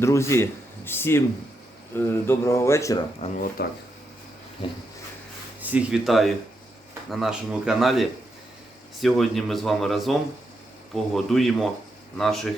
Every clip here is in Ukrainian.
Друзі, всім е, доброго вечора. А ну отак. Всіх вітаю на нашому каналі. Сьогодні ми з вами разом погодуємо наших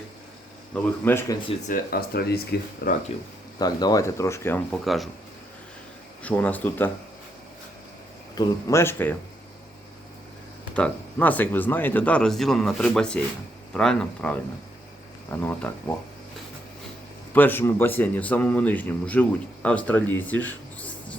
нових мешканців, це австралійських раків. Так, давайте трошки я вам покажу, що у нас тут, хто тут мешкає. Так, нас, як ви знаєте, да, розділено на три басейни. Правильно? Правильно. А ну отак. О. В першому басейні, в самому нижньому, живуть австралійці ж,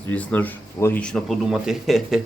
звісно ж, логічно подумати.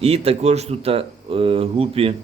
І також тут е, гупі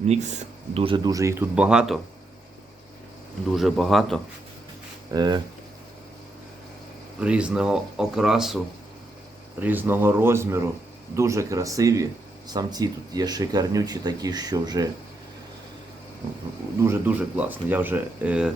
мікс, дуже-дуже їх тут багато. Дуже багато. Е, різного окрасу, різного розміру, дуже красиві. Самці тут є шикарнючі такі, що вже дуже-дуже класно. Я вже е,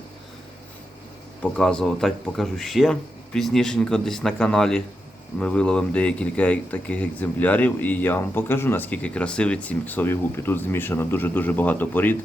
показував, так покажу ще пізнішенько десь на каналі. Ми виловимо декілька таких екземплярів і я вам покажу, наскільки красиві ці міксові гупі. Тут змішано дуже-дуже багато порід.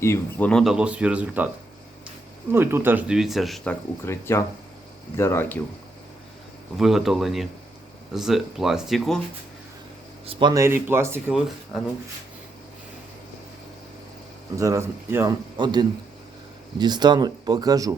І воно дало свій результат. Ну і тут аж дивіться ж так, укриття для раків. Виготовлені з пластику, з панелей пластикових. А ну. Зараз я вам один дістану, покажу.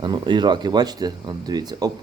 А ну, і раки, бачите? От дивіться, оп.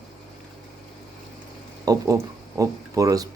Оп-оп, оп, пороз,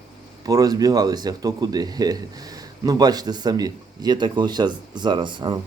порозбігалися хто куди. Хе-хе. Ну, бачите самі, є такого зараз, зараз. А ну.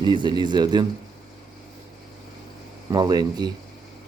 Лізе, лізе один. Маленький.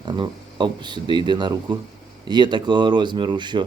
А ну, оп, сюди йде на руку. Є такого розміру, що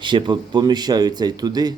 ще по- поміщаються й туди,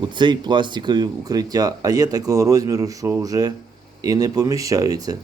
у цей пластикові укриття, а є такого розміру, що вже і не поміщаються.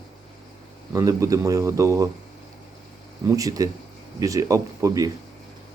Ну не будемо його довго мучити. Біжи, оп, побіг.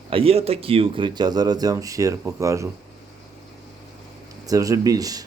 А є отакі укриття, зараз я вам ще покажу. Це вже більш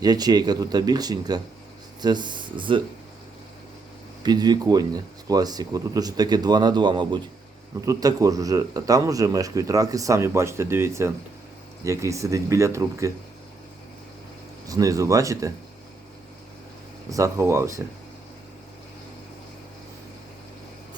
ячейка тут більшенька. Це з, підвіконня з пластику. Тут уже таке 2 на 2 мабуть. Ну тут також уже, а там уже мешкають раки, самі бачите, дивіться, який сидить біля трубки. Знизу, бачите? Заховався.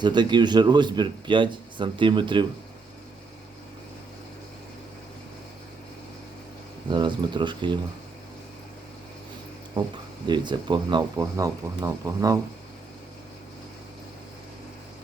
Це такий вже розмір 5 сантиметрів. Зараз ми трошки його. Оп, дивіться, погнав, погнав, погнав, погнав.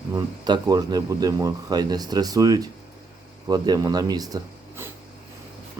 Ну, також не будемо, хай не стресують. Кладемо на місто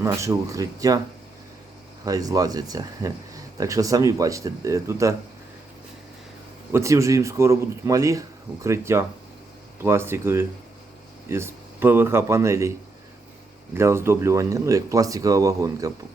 наше укриття. Хай злазяться. Так що самі бачите, е, тут оці вже їм скоро будуть малі укриття пластикові із ПВХ панелей для оздоблювання, ну як пластикова вагонка по-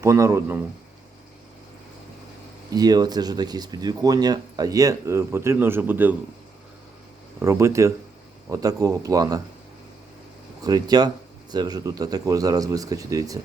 по-народному. Є оце вже такі з підвіконня, а є, е, потрібно вже буде робити отакого плана. Укриття, це вже тут а також зараз вискочить, дивіться.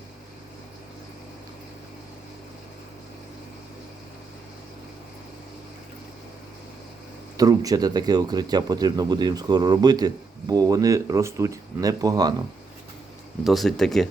Трубчате таке укриття потрібно буде їм скоро робити, бо вони ростуть непогано. Досить таки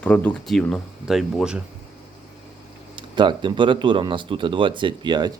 продуктивно, дай Боже. Так, температура в нас тут 25.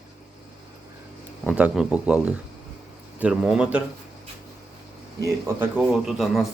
Отак ми поклали термометр. І отакого тут у нас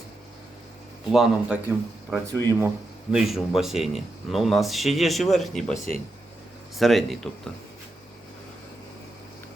планом таким працюємо в нижньому басейні. Ну, у нас ще є ж і верхній басейн. Середній, тобто.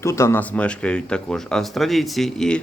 Тут у нас мешкають також австралійці і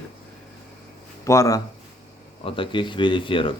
пара отаких веліферок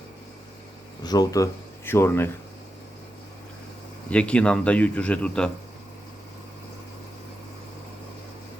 жовто-чорних, які нам дають уже тут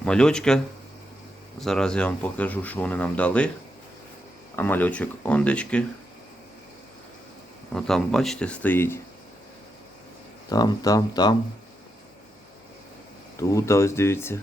мальочка. Зараз я вам покажу, що вони нам дали. А мальочок ондечки. Ну там, бачите, стоїть. Там, там, там. Тут ось дивіться.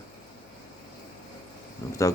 Так,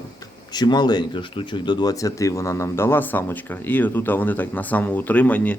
чималенько, штучок до 20 вона нам дала самочка. І отут вони так на самоутриманні.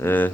Е,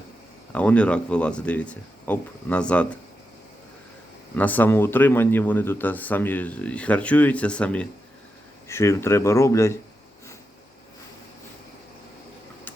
а вони рак вилазить, дивіться. Оп, назад. На самоутриманні вони тут самі харчуються, самі, що їм треба роблять.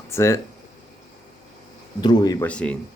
Це другий басейн.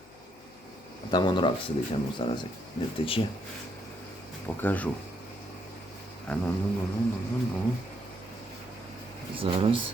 Там вон рак сидить, а ну зараз не втече. Покажу. А ну ну ну ну ну ну ну. Зараз.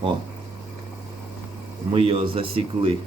О. Ми його засікли.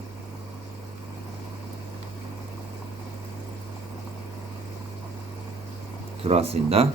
Красень, да?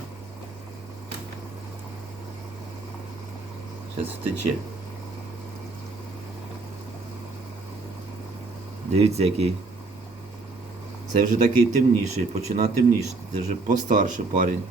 Сейчас втече. Дивіться, який. Це вже такий темніший, починає темнішити. Це вже постарший парень.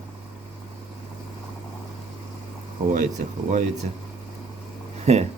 Ховається, ховається. Хе.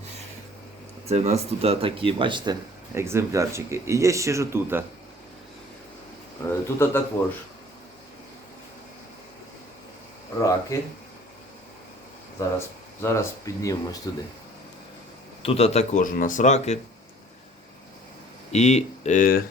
Це в нас тут такі, бачите, екземплярчики. І є ще ж тут. Е, Тут також раки. Зараз, зараз піднімемось туди. Тут також у нас раки. І е,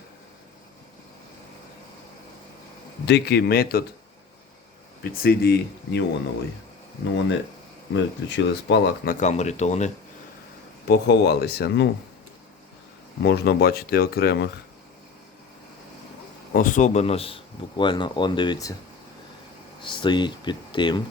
дикий метод підсилії неонової. Ну, вони, ми включили спалах на камері, то вони поховалися. Ну, можна бачити окремих особливость. Буквально он дивіться, стоїть під тим,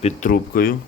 під трубкою.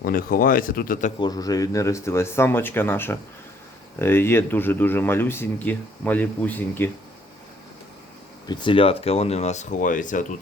Вони ховаються. Тут також вже віднерестилась самочка наша. Е, Є дуже-дуже малюсінькі, маліпусінькі підселятка, вони у нас ховаються тут.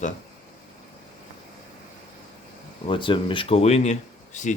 В оцьому мішковині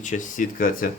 час сітка ця.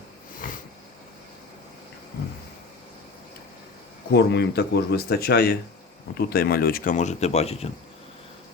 Корму їм також вистачає. Отут і мальочка можете бачити.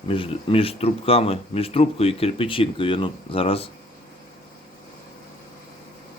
Між, між трубками, між трубкою і кирпичинкою. Ну, зараз.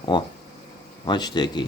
О, бачите який.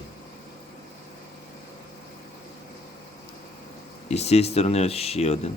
І з цієї сторони ось ще один.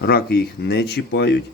Раки їх не чіпають.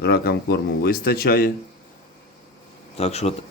Ракам корму вистачає. Так що, от-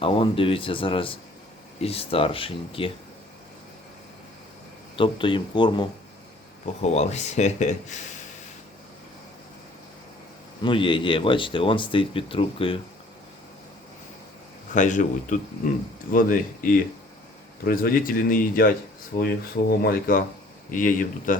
а он дивіться зараз і старшенькі. Тобто їм корму поховалися. Ну є, є, бачите, он стоїть під трубкою. Хай живуть. Тут ну, вони і производителі не їдять свою, свого малька. І є їм тут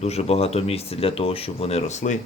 дуже багато місця для того, щоб вони росли,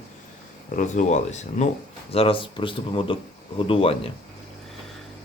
розвивалися. Ну, зараз приступимо до годування.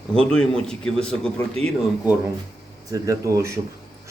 Годуємо тільки високопротеїновим кормом. Це для того, щоб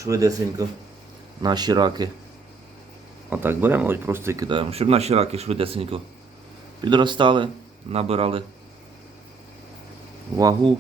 швидесенько наші раки. Отак беремо, ось просто і кидаємо. Щоб наші раки швидесенько підростали, набирали вагу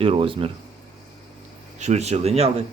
і розмір. Швидше линяли.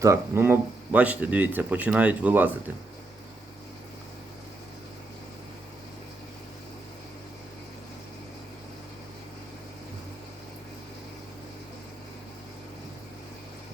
Так, ну бачите, дивіться, починають вилазити.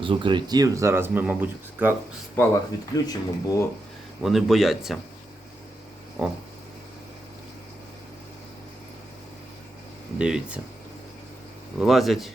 З укриттів. Зараз ми, мабуть, ска- спалах відключимо, бо вони бояться. О. Дивіться. Вилазять,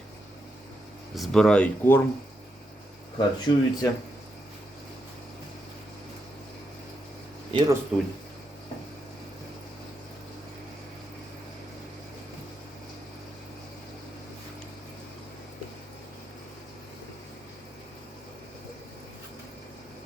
збирають корм, харчуються і ростуть.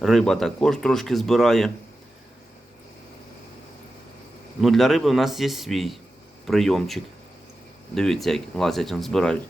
Риба також трошки збирає. Ну, для риби у нас є свій прийомчик. Дивіться, як лазять, он збирають.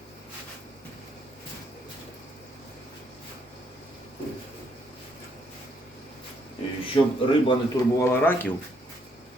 Щоб риба не турбувала раків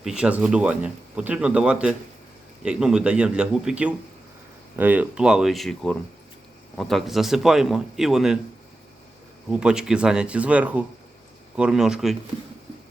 під час годування, потрібно давати, як ну, ми даємо для гупіків, е, плаваючий корм. Отак засипаємо і вони гупачки зайняті зверху кормьошкою,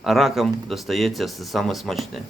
а ракам достається все саме смачне.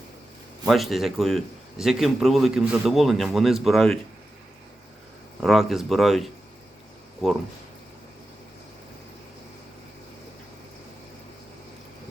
Бачите, з, якою, з яким превеликим задоволенням вони збирають, раки збирають корм.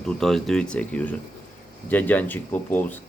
Тут ось дивіться, який вже дядянчик поповз.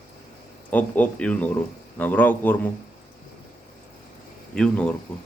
Оп-оп і в нору. Набрав корму. І в норку.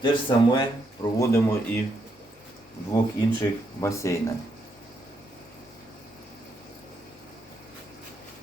Те ж саме проводимо і в двох інших басейнах.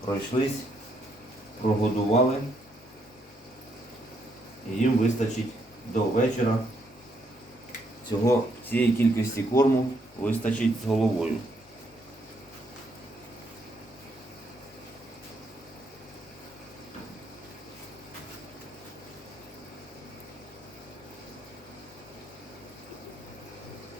Пройшлись, прогодували. І їм вистачить до вечора. Цього, цієї кількості корму вистачить з головою.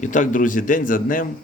І так, друзі, день за днем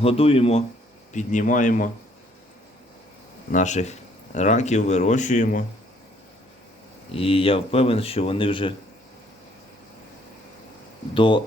годуємо, піднімаємо наших раків, вирощуємо. І я впевнений, що вони вже до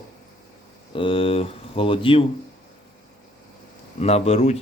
е, холодів наберуть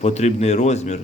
потрібний розмір.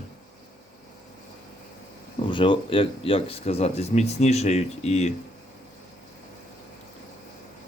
Ну, вже, як, як сказати, зміцнішають і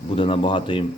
буде набагато їм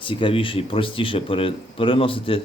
цікавіше і простіше переносити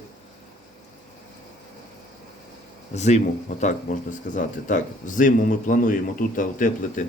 зиму, отак можна сказати. Так, зиму ми плануємо тут утеплити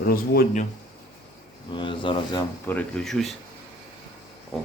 розводню. Е, Зараз я переключусь. О,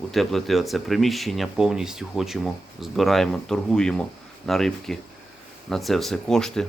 утеплити оце приміщення повністю хочемо, збираємо, торгуємо на рибки. На це все кошти.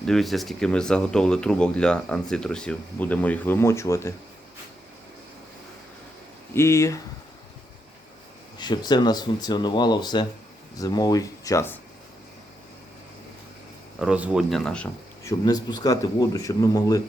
Дивіться, скільки ми заготовили трубок для анцитрусів. Будемо їх вимочувати. І щоб це в нас функціонувало все зимовий час. Розводня наша. Щоб не спускати воду, щоб ми могли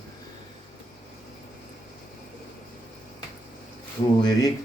круглий рік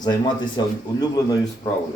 займатися улюбленою справою.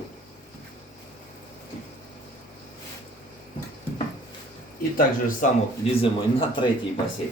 І так же само ліземо на третій басейн.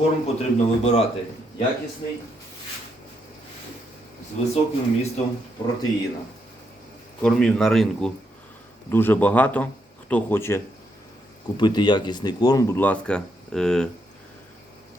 Корм потрібно вибирати якісний з високим вмістом протеїна. Кормів на ринку дуже багато. Хто хоче купити якісний корм, будь ласка, е,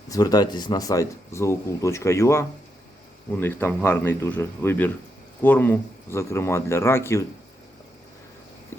звертайтесь на сайт zookul.ua. У них там гарний дуже вибір корму, зокрема для раків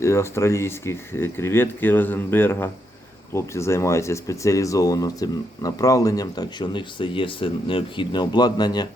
е, австралійських, е, креветки Розенберга. Хлопці займаються спеціалізовано цим направленням, так що у них все є все необхідне обладнання,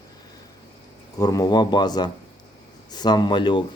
кормова база, сам мальок.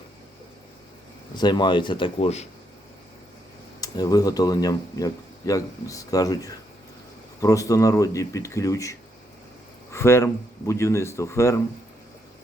Займаються також е, виготовленням, як, як скажуть в простонароді під ключ, ферм, будівництво ферм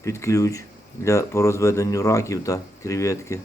під ключ для по розведенню раків та креветки.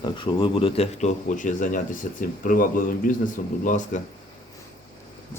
Так що ви будете, хто хоче зайнятися цим привабливим бізнесом, будь ласка,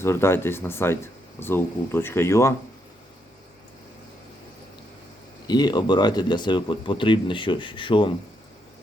звертайтесь на сайт zookul.ua і обирайте для себе потрібне, що, що вам,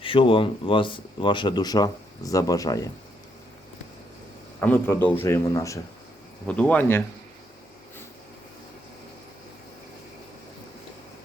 що вам вас, ваша душа забажає. А ми продовжуємо наше годування.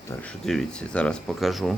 Так що дивіться, зараз покажу.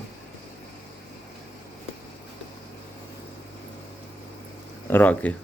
Раки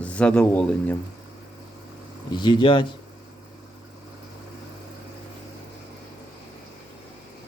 з задоволенням їдять.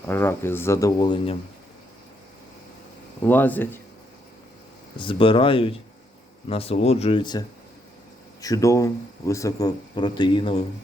Раки з задоволенням лазять, збирають, насолоджуються чудовим високопротеїновим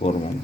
кормом.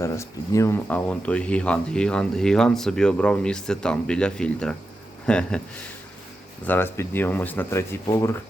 Зараз піднімемо, а вон той гігант. Гігант, гігант собі обрав місце там, біля фільтра. Зараз піднімемось на третій поверх.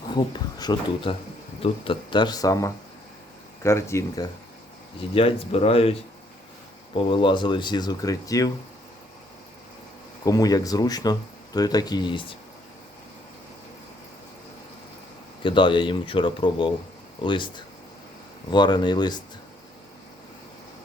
Хоп, що тут? Тут та, та ж сама картинка. їдять, збирають, повилазили всі з укриттів. Кому як зручно, той так і їсть. Кидав я їм вчора пробував лист, варений лист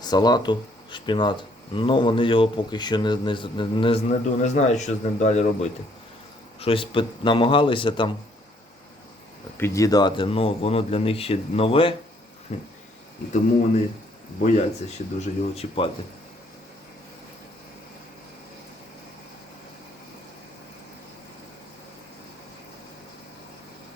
салату, шпінат. Ну вони його поки що не, не, не, не, не, знають, що з ним далі робити. Щось намагалися там під'їдати, але воно для них ще нове. І тому вони бояться ще дуже його чіпати.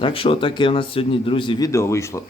Так що таке у нас сьогодні, друзі, відео вийшло.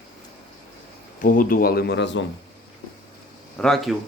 Погодували ми разом раків.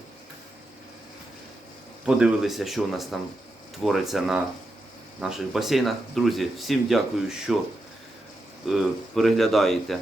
Подивилися, що у нас там твориться на наших басейнах. Друзі, всім дякую, що е, переглядаєте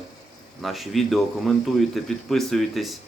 наші відео, коментуєте, підписуєтесь,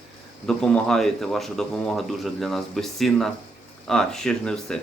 допомагаєте. Ваша допомога дуже для нас безцінна. А, ще ж не все.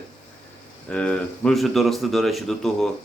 Е, ми вже доросли, до речі, до того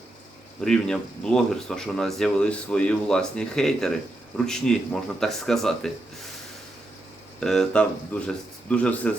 рівня блогерства, що у нас з'явились свої власні хейтери. Ручні, можна так сказати. Е, Там дуже, дуже все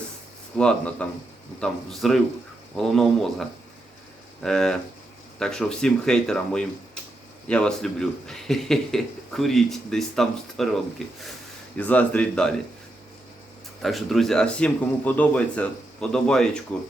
складно, там, ну, там взрив головного мозга. Е, так що всім хейтерам моїм, я вас люблю. Куріть десь там в сторонки. І заздріть далі. Так що, друзі, а всім, кому подобається, подобаєчку.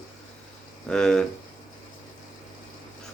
Е,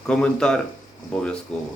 коментар обов'язково.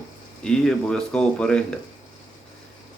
І обов'язково перегляд.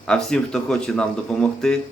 А всім, хто хоче нам допомогти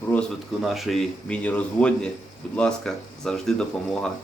в розвитку нашої міні-розводні, будь ласка, завжди допомога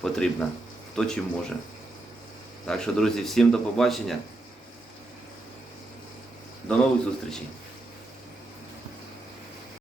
потрібна. Хто чим може. Так що, друзі, всім до побачення. До нових зустрічей.